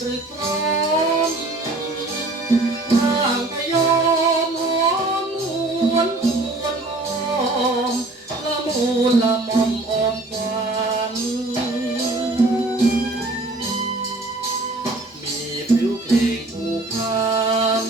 ตรึกพรอมถ้าไม่ยอมหอมหวนหวนหอมละมูลละมอมหอมหวานมีพริ้วเพลงผูกพัน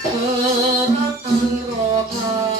เธอรักอันรอคอย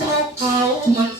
นกเขามัน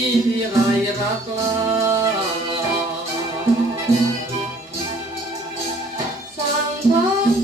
ที่ไรรักลาฟังพัง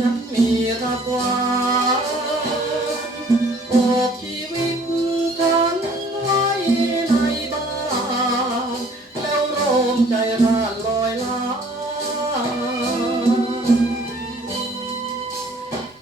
ฉันมีรับไว้โอบชีวิตฉันไว้ในบ้านแล้วโรมใจรานลอยล้า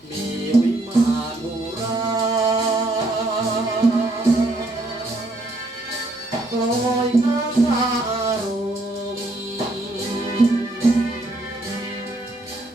มีวิมานบุราคอยข้างอารม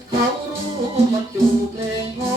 เขารู้ มาจูบเพลงพอ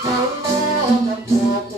เขาล้อทำคอ